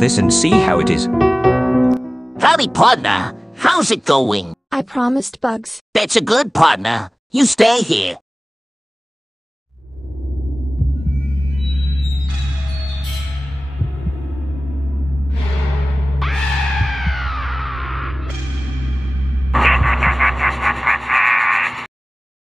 this and see how it is. Howdy, partner. How's it going? I promised Bugs. That's a good partner. You stay here.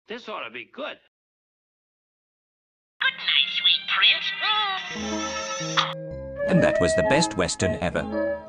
This ought to be good. Good And that was the best Western ever.